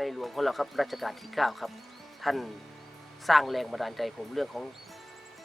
ในหลวงของเราครับรัชกาลที่ 9 ครับ ท่านสร้างแรงบันดาลใจผมเรื่องของ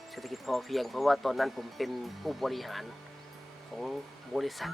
เศรษฐกิจพอเพียง เพราะว่าตอนนั้นผมเป็นผู้บริหารของบริษัท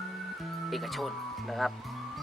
เอกชนนะครับ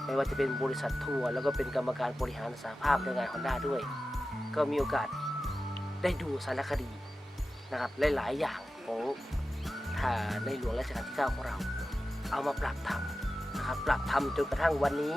ไม่ว่าจะเป็นบริษัททัวร์แล้วก็เป็นกรรมการบริหารสาภาพแรงงานฮอนด้าด้วย ก็มีโอกาสได้ดูสารคดีนะครับหลาย ๆ อย่างของท่าในหลวงรัชกาลที่ 9 ของเรา เอามาปรับทำ นะครับปรับทำจนกระทั่งวันนี้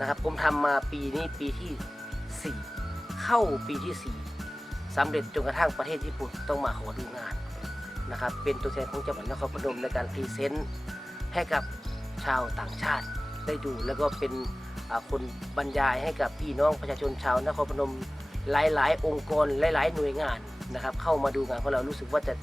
นะครับ ผมทำมาปีนี้ปีที่ 4 เข้าปีที่ 4สำเร็จจนกระทั่งประเทศญี่ปุ่นต้องมาขอดูงานนะครับ เป็นตัวแทนของจังหวัดนครพนมในการพรีเซนต์ให้กับชาวต่างชาติได้ดู แล้วก็เป็นคนบรรยายให้กับพี่น้องประชาชนชาวนครพนมหลาย ๆ องค์กรหลาย ๆ หน่วยงานนะครับ เข้ามาดูงานของเรารู้สึกว่าจะ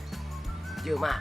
เยอะมาก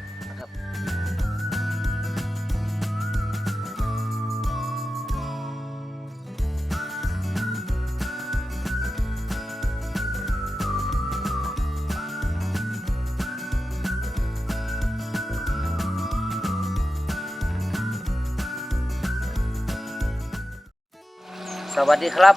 วัสดีครับ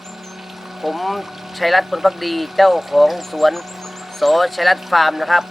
ผมชัยรัตน์พลพักดีเจ้าของสวนโสชัยรัตน์ฟาร์มนะครับ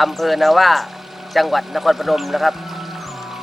อำเภอนาว่าจังหวัดนครพนมนะครับ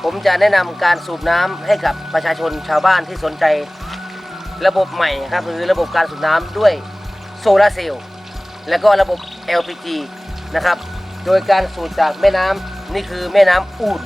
ผมจะแนะนำการสูบน้ำให้กับประชาชนชาวบ้านที่สนใจ ระบบใหม่ครับหรือระบบการสูบน้ำด้วยโซลาร์เซลล์และก็ระบบ LPG นะครับ โดยการสูบจากแม่น้ำนี่คือแม่น้ำอู่น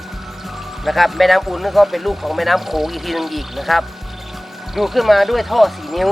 นะครับ แม่น้ำอู่นนี่ก็เป็นลูกของแม่น้ำโขงอีกทีหนึงอีกนะครับ ดูขึ้นมาด้วยท่อ 4 นิ้ว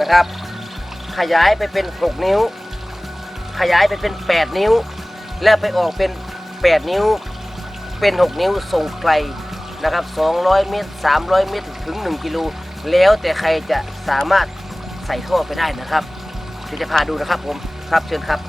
นะครับ ขยายไปเป็น 6 นิ้ว ขยายไปเป็น 8 นิ้ว และไปออกเป็น 8 นิ้ว เป็น 6 นิ้วส่งไกลนะครับ 200 เมตร 300 เมตรถึง 1 กิโลแล้วแต่ใครจะสามารถใส่ท่อไปได้นะครับเดี๋ยวจะพาดูนะครับผมครับเชิญครับ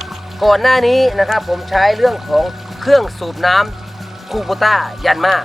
ก่อนหน้านี้นะครับผมใช้เรื่องของเครื่องสูบน้ำคูโบต้ายันมา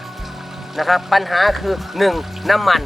นะครับ ปัญหาคือ 1. น้ำมัน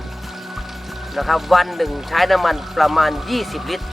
นะครับ วันหนึ่งใช้น้ำมันประมาณ 20 ลิตร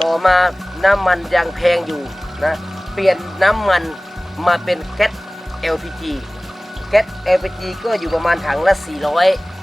ต่อมาน้ำมันยังแพงอยู่นะเปลี่ยนน้ำมันมาเป็นแก๊ส LPG แก๊ส LPG ก็อยู่ประมาณถังละ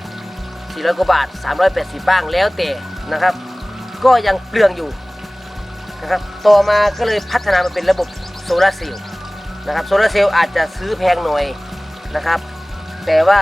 400 400 กว่าบาท 380 บ้างแล้วแต่นะครับ ก็ยังเปลืองอยู่นะครับต่อมาก็เลยพัฒนามาเป็นระบบโซลาร์เซลล์นะครับโซลาร์เซลล์อาจจะซื้อแพงหน่อยนะครับ แต่ว่า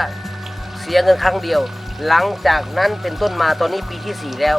เสียเงินครั้งเดียว หลังจากนั้นเป็นต้นมาตอนนี้ปีที่ 4 แล้ว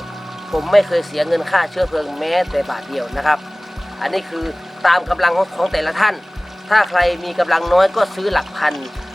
ผมไม่เคยเสียเงินค่าเชื้อเพลิงแม้แต่บาทเดียวนะครับ อันนี้คือตามกำลังของแต่ละท่าน ถ้าใครมีกำลังน้อยก็ซื้อหลักพัน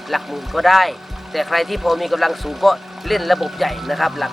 หลักหมื่นก็ได้ แต่ใครที่พอมีกำลังสูงก็เล่นระบบใหญ่นะครับ หลัก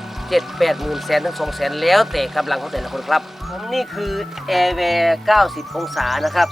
7 8หมื่นแสนถึง2แสนแล้วแต่กำลังของแต่ละคนครับ ผมนี่คือ Airware 90 องศานะครับ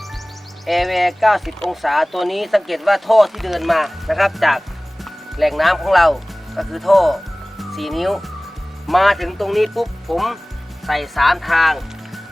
Airware 90 องศาตัวนี้สังเกตว่าท่อที่เดินมานะครับ จากแหล่งน้ำของเรา ก็คือท่อ 4 นิ้ว มาถึงตรงนี้ปุ๊บผมใส่ 3 ทาง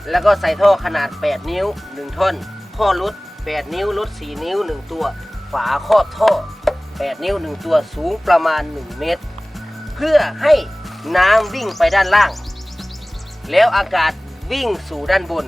แล้วก็ใส่ท่อขนาด 8 นิ้ว 1 ท่อนท่อลด8 นิ้วลด4 นิ้ว 1 ตัว ฝาครอบท่อ 8 นิ้ว 1 ตัวสูงประมาณ 1 เมตร เพื่อให้น้ำวิ่งไปด้านล่าง แล้วอากาศวิ่งสู่ด้านบน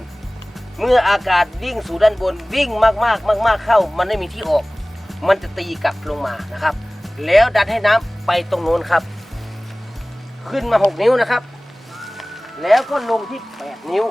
เมื่ออากาศวิ่งสู่ด้านบนวิ่งมากๆมาก ๆเข้า มันไม่มีที่ออก มันจะตีกลับลงมานะครับ แล้วดันให้น้ำไปตรงโน้นครับ ขึ้นมา 6 นิ้วนะครับ แล้วก็ลงที่ 8 นิ้ว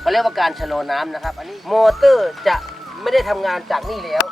เขาเรียกว่าการชะลอน้ำนะครับ อันนี้มอเตอร์จะไม่ได้ทำงานจากนี่แล้ว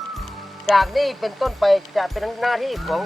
จากนี่เป็นต้นไปจะเป็นหน้าที่ของ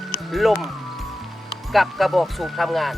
ลมกับกระบอกสูบทำงาน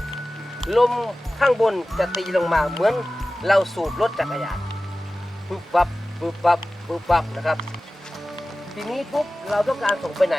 ลมข้างบนจะตีลงมาเหมือนเราสูบรถจักรยานปุ๊บปั๊บปุ๊บปั๊บปุ๊บปั๊บนะครับ ทีนี้ปุ๊บเราต้องการส่งไปไหน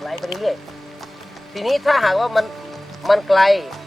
ไหลไปเรื่อยๆทีนี้ถ้าหากว่ามันมันไกล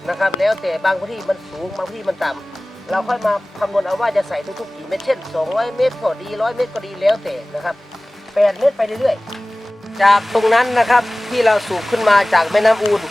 นะครับ แล้วแต่บางพื้นที่มันสูงบางพื้นที่มันต่ำเราค่อยมาคำนวณเอาว่าจะใส่ทุกๆกี่เมตรเช่น 200 เมตรก็ดี 100 เมตรก็ดีแล้วแต่นะครับ8เมตรไปเรื่อยๆ จากตรงนั้นนะครับที่เราสูบขึ้นมาจากแม่น้ำอูน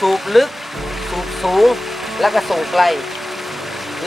สูบลึก สูบสูงแล้วก็ส่งไกล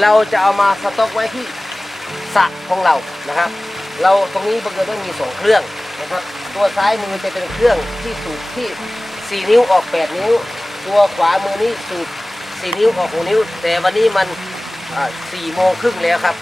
เราจะเอามาสต็อกไว้ที่สระของเรานะครับ เราตรงนี้บังเอิญว่ามีสองเครื่องนะครับ ตัวซ้ายมือจะเป็นเครื่องที่สูบที่ 4 นิ้วออก 8 นิ้ว ตัวขวามือนี้สูบ4นิ้วออก6นิ้ว แต่วันนี้มันอ่า4โมงครึ่งแล้วครับ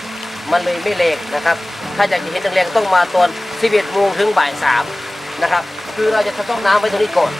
มันเลยไม่แรงนะครับ ถ้าอยากจะเห็นแรงๆต้องมาตอน 11โมงถึงบ่าย3นะครับคือเราจะสต๊อกน้ำไว้ตรงนี้ก่อน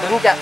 ถึงจะ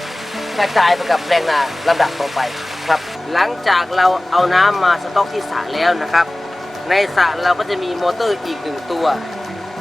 กระจายไปกับแปลงนาลำดับต่อไปครับ หลังจากเราเอาน้ำมาสต๊อกที่สระแล้วนะครับ ในสระเราก็จะมีมอเตอร์อีกหนึ่งตัว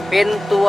เป็นตัว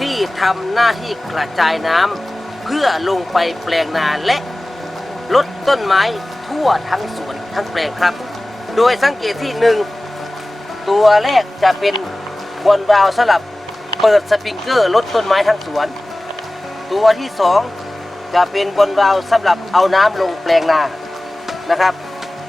ที่ทำหน้าที่กระจายน้ำเพื่อลงไปแปลงนาและลดต้นไม้ทั่วทั้งสวนทั้งแปลงครับ โดยสังเกตที่หนึ่งตัวแรกจะเป็นบอลวาล์วสำหรับเปิดสปริงเกอร์ลดต้นไม้ทั้งสวน ตัวที่สองจะเป็นบอลวาล์วสำหรับเอาน้ำลงแปลงนานะครับ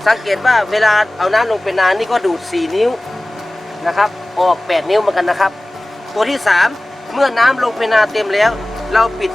สังเกตว่าเวลาเอาน้ำลงเป็นนานี่ก็ดูด 4 นิ้วนะครับ ออก 8 นิ้วเหมือนกันนะครับ ตัวที่ 3 เมื่อน้ำลงเป็นาเต็มแล้ว เราปิด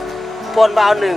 บอลวาล์วหนึ่ง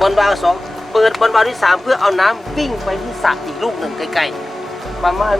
บอลวาล์วสองเปิดบอลวาล์วที่3เพื่อเอาน้ำวิ่งไปที่สระอีกลูกหนึ่งไกลๆประมาณ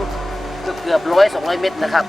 เกือบเกือบร้อยสองร้อยเมตรนะครับ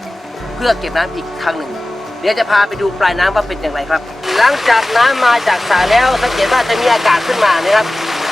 เพื่อเก็บน้ำอีกครั้งหนึ่ง เดี๋ยวจะพาไปดูปลายน้ำว่าเป็นอย่างไรครับ หลังจากน้ำมาจากสระแล้วสังเกตว่าจะมีอากาศขึ้นมานะครับ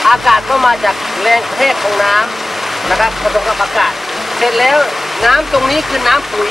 อากาศก็มาจากแรงกระแทกของน้ำนะครับผสมกับอากาศ เสร็จแล้วน้ำตรงนี้คือน้ำปุ๋ย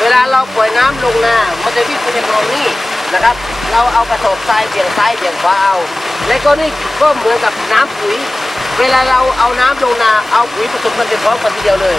เวลาเราปล่อยน้ำลงนามันจะวิ่งไปในคลองนี้นะครับ เราเอากระสอบทรายเบี่ยงซ้ายเบี่ยงขวาเอา และก็นี่ก็เหมือนกับน้ำปุ๋ย เวลาเราเอาน้ำลงนาเอาปุ๋ยผสมกันไปพร้อมกันทีเดียวเลย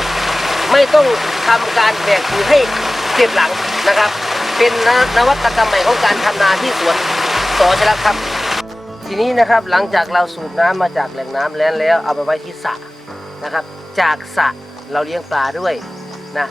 ไม่ต้องทำการแบกปุ๋ยให้เจ็บหลังนะครับ เป็นนวัตกรรมใหม่ของการทำนาที่สวนสอชลักครับ ทีนี้นะครับหลังจากเราสูบน้ำมาจากแหล่งน้ำแล้วแล้วเอาไปไว้ที่สระนะครับ จากสระเราเลี้ยงปลาด้วยนะ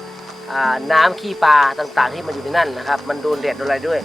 น้ำขี้ปลาต่างๆ ที่มันอยู่ในนั่นนะครับ มันโดนแดดโดนอะไรด้วย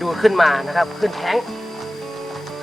ดูดขึ้นมานะครับ ขึ้นแท้ง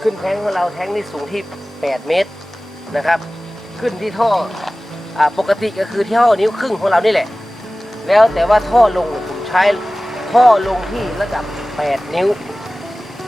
ขึ้นแท้งของเราแท้งนี่สูงที่ 8 เมตรนะครับ ขึ้นที่ท่ออปกติก็คือที่ท่อนิ้วครึ่งของเรานี่แหละ แล้วแต่ว่าท่อลงผมใช้ท่อลงที่ระดับ 8 นิ้ว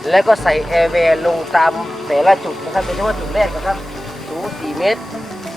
แล้วก็ใส่แอร์แวร์ลงตามแต่ละจุดนะครับเป็นเฉพาะจุดแรกนะครับ สูง 4 เมตร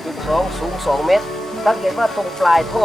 จุด 2 สูง 2 เมตรสังเกตว่าตรงปลายท่อ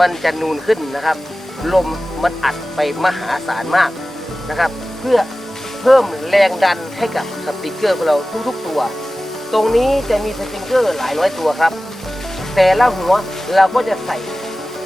มันจะนูนขึ้นนะครับ ลมมันอัดไปมหาศาลมากนะครับ เพื่อเพิ่มแรงดันให้กับสปิงเกอร์ของเราทุกๆตัว ตรงนี้จะมีสปิงเกอร์หลายร้อยตัวครับ แต่ละหัวเราก็จะใส่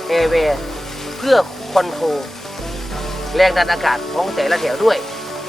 แอร์แวร์เพื่อคอนโทรลแรงดันอากาศของแต่ละแถวด้วย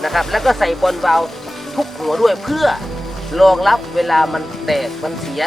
นะครับ แล้วก็ใส่บอลวาลทุกหัวด้วยเพื่อรองรับเวลามันแตกมันเสีย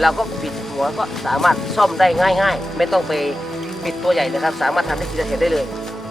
เราก็ปิด หัวก็สามารถซ่อมได้ง่าย ๆ ไม่ต้องไปปิดตัวใหญ่นะครับ สามารถทำได้ทีละเห็นได้เลย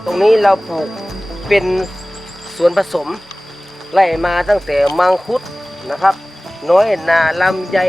ตรงนี้เราปลูกเป็นสวนผสมไล่มาตั้งแต่มังคุดนะครับ น้อยนาลำไย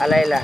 อะไรล่ะ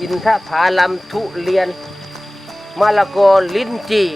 อินทผาลำทุเรียนมะละกอลิ้นจี่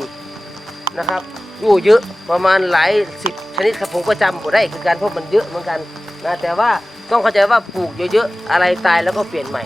นะครับอยู่เยอะประมาณหลายสิบชนิดครับผมก็จำบ่ได้คือการเพราะมันเยอะเหมือนกันนะแต่ว่าต้องเข้าใจว่าปลูกเยอะๆอะไรตายแล้วก็เปลี่ยนใหม่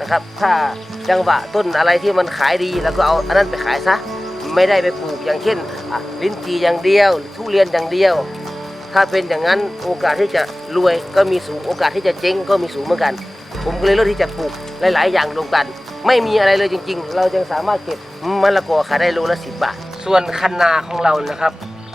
นะครับ ถ้าจังหวะต้นอะไรที่มันขายดีแล้วก็เอาอันนั้นไปขายซะ ไม่ได้ไปปลูกอย่างเช่นลิ้นจี่อย่างเดียว ทุเรียนอย่างเดียว ถ้าเป็นอย่างนั้นโอกาสที่จะรวยก็มีสูงโอกาสที่จะเจ๊งก็มีสูงเหมือนกัน ผมก็เลยเลือกที่จะปลูกหลาย ๆ อย่างรวมกัน ไม่มีอะไรเลยจริง ๆ เรายังสามารถเก็บมะละกอขายได้โลละสิบบาท ส่วนคันนาของเรานะครับ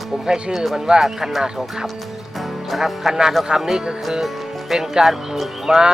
ผมให้ชื่อมันว่าคันนาทองคำนะครับคันนาทองคำนี่ก็คือเป็นการปลูกไม้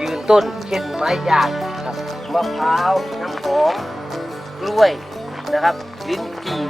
ยืนต้นเช่นไม้ยางครับมะพร้าวน้ำหอมกล้วยนะครับ ลิ้นจี่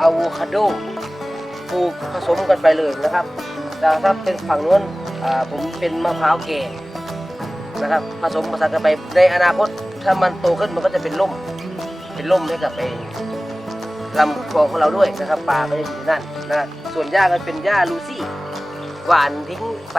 อะโวคาโดปลูกผสมกันไปเลยนะครับแต่ถ้าเป็นฝั่งนู้นอ่าผมเป็นมะพร้าวแก่นะครับ ผสมผสานกันไปในอนาคตถ้ามันโตขึ้นมันก็จะเป็นร่ม เป็นร่มให้กับไอ้ลำคลองของเราด้วยนะครับปลาก็จะอยู่นั่นนะส่วนหญ้าก็เป็นหญ้าลูซี่หวานทิ้งไป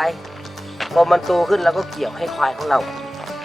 พอมันโตขึ้นเราก็เกี่ยวให้ควายของเรา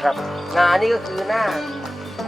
ครับ นานี่ก็คือหน้า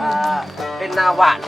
อ่าเป็นนาหวาน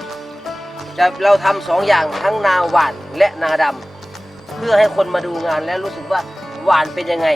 จะเราทำสองอย่างทั้งนาหวานและนาดำเพื่อให้คนมาดูงานแล้วรู้สึกว่าหวานเป็นยังไง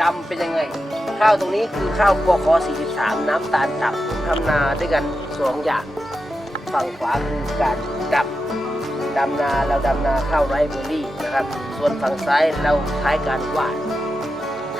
ดำเป็นยังไง ข้าวตรงนี้คือข้าวกคอ43 น้ำตาลต่ำทำนาด้วยกันสองอย่าง ฝั่งขวาคือการดำดำนาเราดำนาข้าวไรเบอร์รี่นะครับ ส่วนฝั่งซ้ายเราใช้การหวาน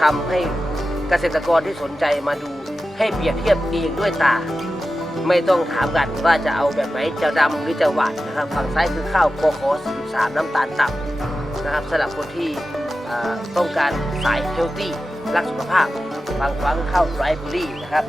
ทำให้เกษตรกรที่สนใจมาดูให้เปรียบเทียบเองด้วยตา ไม่ต้องถามกันว่าจะเอาแบบไหนจะดำหรือจะหวานนะครับฝั่งซ้ายคือข้าวกค43น้ำตาลต่ำนะครับสำหรับคนที่ต้องการสายเฮลตี้รักสุขภาพบางครั้งข้าวไรเบอรี่นะครับ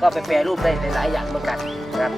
ก็ไปแปรรูปได้หลายอย่างเหมือนกันนะครับ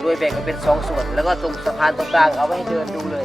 โดยแบ่งกันเป็นสองส่วน แล้วก็ตรงสะพานตรงกลางเอาไว้ให้เดินดูเลย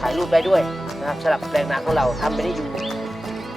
ถ่ายรูปได้ด้วยนะครับสำหรับแปลงนาของเราทำไปได้อยู่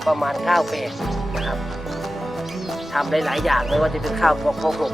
ประมาณ9เฟสนะครับทำได้หลายอย่างไม่ว่าจะเป็นข้าวกขหก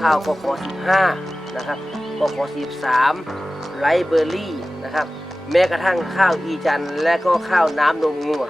ข้าวกขสิบห้านะครับกขสิบสามไรเบอร์รี่นะครับ แม้กระทั่งข้าวอีจันและก็ข้าวน้ำนมงัว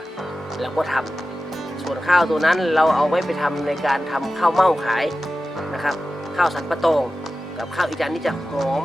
เราก็ทำส่วนข้าวตัวนั้นเราเอาไว้ไปทำในการทำข้าวเม่าขายนะครับ ข้าวสันปะตองกับข้าวอีจันที่จะหอม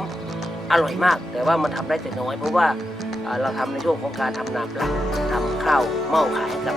อร่อยมาก แต่ว่ามันทำได้แต่น้อยเพราะว่า เราทำในช่วงของการทำนาปลังทำข้าวเม่าขายกับ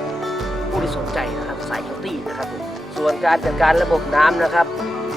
ผู้ที่สนใจนะครับสายเฮลตี้นะครับผมส่วนการจัดการระบบน้ำนะครับ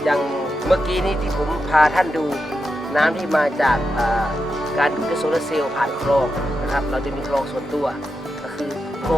อย่างเมื่อกี้นี้ที่ผมพาท่านดูน้ำที่มาจากการดูดด้วยโซลาร์เซลล์ผ่านคลองนะครับเราจะมีคลองส่วนตัวก็คือโก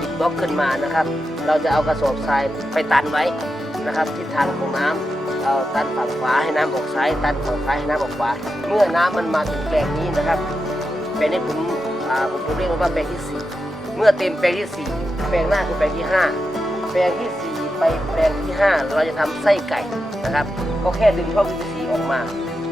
ปิดบล็อกขึ้นมานะครับ เราจะเอากระสอบทรายไปตันไว้นะครับทิศทางของน้ำเราตันฝั่งขวาให้น้ำออกซ้ายตันฝั่งซ้ายให้น้ำออกขวาเมื่อน้ำมันมาถึงแปลงนี้นะครับ แปลงนี้ผมอ่าผมเรียกมันว่าแปลงที่สี่เมื่อเต็มแปลงที่สี่แปลงหน้าคือแปลงที่ห้าแปลงที่สี่ไปแปลงที่ห้าเราจะทำไส้ไก่นะครับ ก็แค่ดึงท่อ PVC ออกมา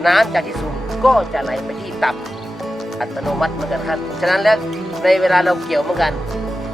น้ำจากที่สูงก็จะไหลไปที่ต่ำอัตโนมัติเหมือนกันครับฉะนั้นแล้วในเวลาเราเกี่ยวเหมือนกัน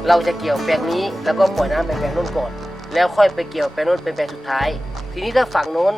เราจะเกี่ยวแปลงนี้แล้วก็ปล่อยน้ำไปแปลงโน้นก่อน แล้วค่อยไปเกี่ยวแปลงโน้นเป็นแปลงสุดท้าย ทีนี้ถ้าฝั่งโน้น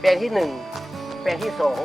แปลงที่หนึ่งแปลงที่สอง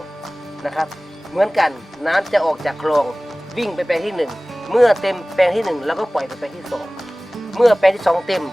นะครับ เหมือนกันน้ำจะออกจากคลองวิ่งไปแปลงที่หนึ่งเมื่อเต็มแปลงที่หนึ่งแล้วก็ปล่อยไปแปลงที่สองเมื่อแปลงที่สองเต็ม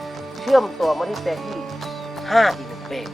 เชื่อมต่อมาที่แปลงที่ห้าอีกหนึ่งแปลง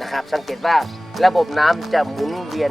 นะครับ สังเกตว่าระบบน้ำจะหมุนเวียน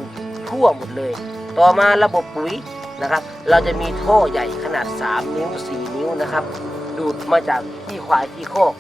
ทั่วหมดเลย ต่อมาระบบปุ๋ยนะครับ เราจะมีท่อใหญ่ขนาด 3 นิ้ว 4 นิ้วนะครับ ดูดมาจากขี้ควายขี้โคอก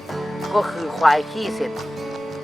ก็คือควายขี้เสร็จ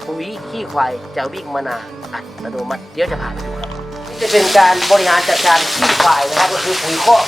ปุ๋ยขี้ควายจะวิ่งมานาอัตโนมัติเดี๋ยวจะผ่านไปดูครับ จะเป็นการบริหารจัดการขี้ควายนะครับก็คือปุ๋ยคอก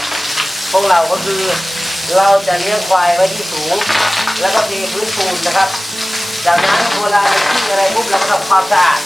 ของเราก็คือ เราจะเลี้ยงควายไว้ที่สูง แล้วก็เทพื้นปูนนะครับจากนั้นเวลาเราขี้อะไรปุ๊บเราก็ทำความสะอาด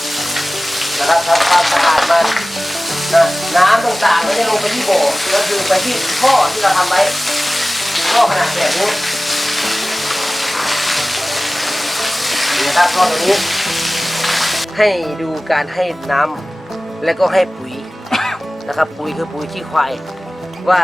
นะครับทำความสะอาดมันนะน้ำต่างๆไม่ได้ลงไปที่บ่อก็คือไปที่ท่อที่เราทำไว้ท่อขนาดแบบนี้นะครับท่อตัวนี้ ให้ดูการให้น้ำ และก็ให้ปุ๋ยนะครับปุ๋ยคือปุ๋ยขี้ควาย ว่า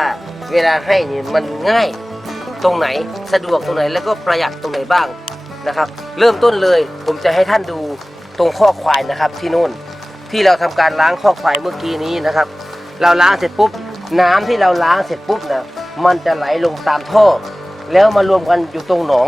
เวลาให้นี่มันง่ายตรงไหนสะดวกตรงไหนแล้วก็ประหยัดตรงไหนบ้างนะครับ เริ่มต้นเลยผมจะให้ท่านดูตรงข้อควายนะครับที่นู่นที่เราทำการล้างข้อควายเมื่อกี้นี้นะครับ เราล้างเสร็จปุ๊บน้ำที่เราล้างเสร็จปุ๊บนะมันจะไหลลงตามท่อ แล้วมารวมกันอยู่ตรงหนอง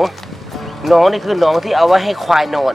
หนองนี่คือหนองที่เอาไว้ให้ควายนอน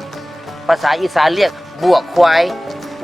ภาษาอีสานเรียกบวกควาย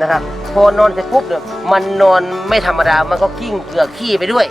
นะครับพอนอนเสร็จปุ๊บเนี่ยมันนอนไม่ธรรมดา มันก็กิ้งเกลือกขี้ไปด้วย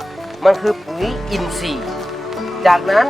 มันคือปุ๋ยอินทรีย์ จากนั้น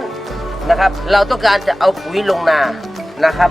นะครับเราต้องการจะเอาปุ๋ยลงนานะครับ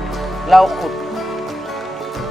เราขุด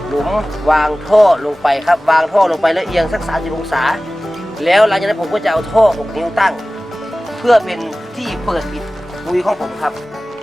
หลุมวางท่อลงไปครับ วางท่อลงไปแล้วเอียงสัก30องศา แล้วหลังจากนั้นผมก็จะเอาท่อ6นิ้วตั้ง เพื่อเป็นที่เปิดปิดปุ๋ยของผมครับ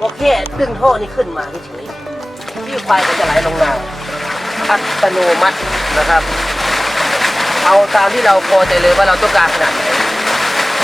ก็แค่ดึงท่อนี้ขึ้นมาเฉยๆที่ควายก็จะไหลลงนา อัตโนมัตินะครับ เอาตามที่เราพอใจเลยว่าเราต้องการขนาดไหน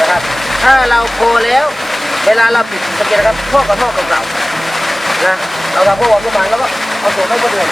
นะครับ ถ้าเราพอแล้ว เวลาเราปิดสังเกตนะครับท่อกับท่อกับเรานะเราทำพวกวอร์มประมาณแล้วก็เอาตัวเข้ามาเดิน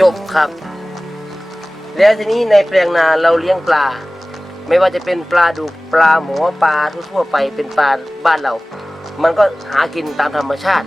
จบครับ แล้วทีนี้ในแปลงนาเราเลี้ยงปลา ไม่ว่าจะเป็นปลาดุกปลาหมอปลาทั่วๆไปเป็นปลาบ้านเรา มันก็หากินตามธรรมชาติ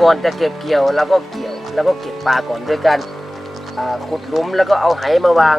ก่อนจะเก็บเกี่ยวเราก็เกี่ยวแล้วก็เก็บปลาก่อนด้วยการขุดหลุมแล้วก็เอาไหมาวาง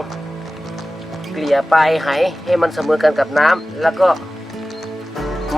เกลี่ยปลายไหให้มันเสมอกันกับน้ำแล้วก็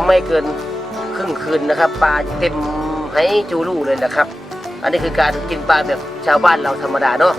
ไม่เกินครึ่งคืนนะครับ ปลาเต็มไหจูรูเลยนะครับ อันนี้คือการกินปลาแบบชาวบ้านเราธรรมดาเนาะ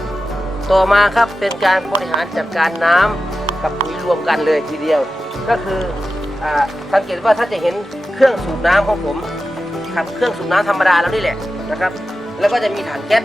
ต่อมาครับเป็นการบริหารจัดการน้ำกับปุ๋ยรวมกันเลยทีเดียว ก็คืออสังเกตว่าถ้าจะเห็น เครื่องสูบน้ำของผมครับเครื่องสูบน้ำธรรมดาแล้วนี่แหละนะครับ แล้วก็จะมีถังแก๊ส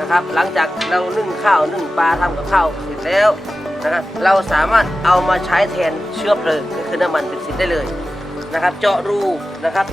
นะครับ หลังจากเรานึ่งข้าวนึ่งปลาทำกับข้าวเสร็จแล้วนะครับเราสามารถเอามาใช้แทนเชื้อเพลิงก็คือน้ำมันเบนซินได้เลยนะครับ เจาะรูนะครับ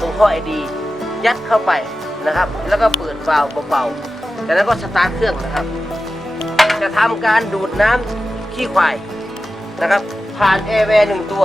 ตรงท่อไอดี ยัดเข้าไปนะครับ แล้วก็เปิดวาล์วเบาๆจากนั้นก็สตาร์ทเครื่องนะครับ จะทำการดูดน้ำขี้ควายนะครับ ผ่านแอร์แวร์หนึ่งตัว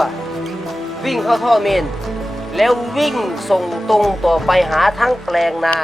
วิ่งเข้าท่อเมน แล้ววิ่งส่งตรงต่อไปหาทั้งแปลงนา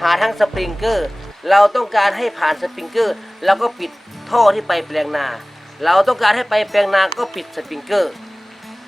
หาทั้งสปริงเกอร์ เราต้องการให้ผ่านสปริงเกอร์เราก็ปิดท่อที่ไปแปลงนา เราต้องการให้ไปแปลงนาก็ปิดสปริงเกอร์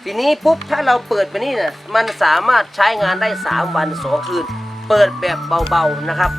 ทีนี้ปุ๊บถ้าเราเปิดไปนี่เนี่ยมันสามารถใช้งานได้ 3 วัน 2 คืน เปิดแบบเบาๆนะครับ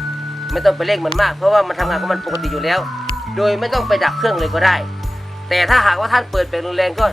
ไม่ต้องไปเร่งมันมาก เพราะว่ามันทำงานของมันปกติอยู่แล้ว โดยไม่ต้องไปดับเครื่องเลยก็ได้ แต่ถ้าหากว่าท่านเปิดแบบรุนแรงก็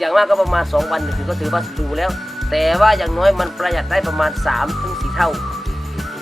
อย่างมากก็ประมาณ 2 วันถึงก็ถือว่าดูแล้ว แต่ว่าอย่างน้อยมันประหยัดได้ประมาณ3ถึง4เท่า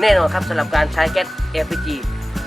แน่นอนครับสำหรับการใช้แก๊ส LPG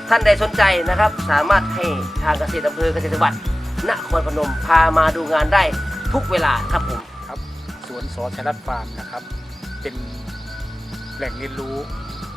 ท่านใดสนใจนะครับ สามารถให้ทางเกษตรอำเภอเกษตรจังหวัดนครพนมพามาดูงานได้ทุกเวลาครับผมครับสวนสอชลัดฟาร์มนะครับ เป็นแหล่งเรียนรู้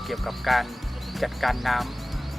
เกี่ยวกับการจัดการน้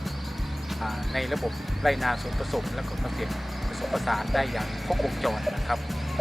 ำอ่าในระบบไรนาสวนผสมและก็เกษตรผสมผสานได้อย่างครบวงจรนะครับ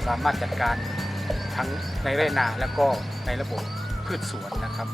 สามารถจัดการทั้งในไรนาแล้วก็ในระบบพืชสวนนะครับ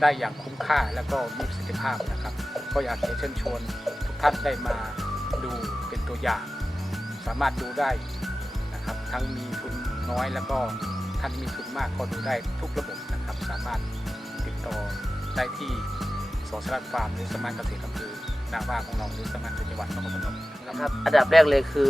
ได้อย่างคุ้มค่าแล้วก็มีประสิทธิภาพนะครับ ก็อยากจะเชิญชวนทุกท่านได้มาดูเป็นตัวอย่าง สามารถดูได้นะครับ ทั้งมีทุนน้อยแล้วก็ท่านที่มีทุนมากก็ดูได้ทุกระบบนะครับ สามารถติดต่อได้ที่สอสลัดฟาร์มหรือสำนักเกษตรอำเภอนาว่าของเราหรือสำนักเกษตรจังหวัดนครพนมนะครับ อันดับแรกเลยคือ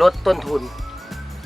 ลดต้นทุน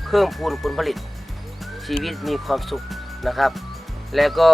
เพิ่มพูนผลผลิต ชีวิตมีความสุขนะครับ แล้วก็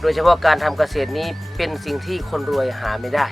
โดยเฉพาะการทำเกษตรนี้เป็นสิ่งที่คนรวยหาไม่ได้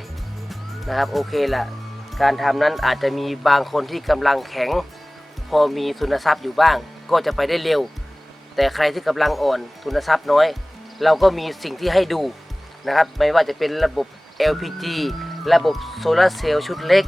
นะครับ โอเคละการทำนั้นอาจจะมีบางคนที่กำลังแข็ง พอมีทุนทรัพย์อยู่บ้าง ก็จะไปได้เร็ว แต่ใครที่กำลังอ่อนทุนทรัพย์น้อย เราก็มีสิ่งที่ให้ดูนะครับ ไม่ว่าจะเป็นระบบ LPG ระบบโซลาเซลล์ชุดเล็ก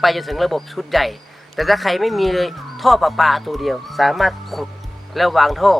ไปจนถึงระบบชุดใหญ่ แต่ถ้าใครไม่มีเลยท่อประปาตัวเดียว สามารถขุดแล้ววางท่อ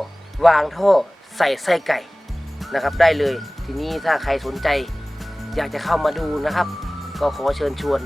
วางท่อใส่ไส้ไก่นะครับ ได้เลยทีนี้ถ้าใครสนใจ อยากจะเข้ามาดูนะครับ ก็ขอเชิญชวน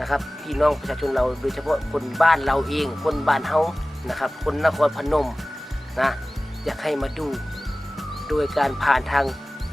นะครับพี่น้องประชาชนเราโดยเฉพาะคนบ้านเราเอง คนบ้านเฮานะครับ คนนครพนมนะอยากให้มาดู โดยการผ่านทาง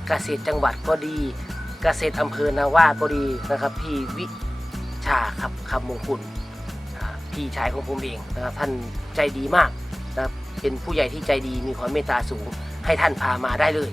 เกษตรจังหวัดก็ดีเกษตรอำเภอนาว่าก็ดีนะครับ พี่วิชาครับคำมงคล พี่ชายของผมเองนะครับท่านใจดีมากนะครับเป็นผู้ใหญ่ที่ใจดีมีความเมตตาสูง ให้ท่านพามาได้เลย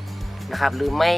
นะครับ หรือไม่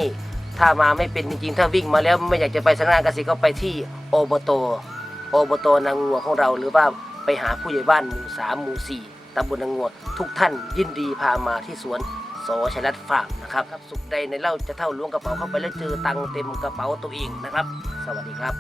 ถ้ามาไม่เป็นจริงๆถ้าวิ่งมาแล้วไม่อยากจะไปสำนักงานเกษตรก็ไปที่อบตอบตนางงัวของเรา หรือว่าไปหาผู้ใหญ่บ้านหมู่สามหมู่สี่ตำบลนางงัวทุกท่านยินดีพามาที่สวนสอชัยรัตน์ฟาร์มนะครับรบสุขใดในเล่าจะเท่าล้วงกระเป๋าเข้าไปแล้วเจอตังเต็มกระเป๋าตัวเองนะครับ สวัสดีครับ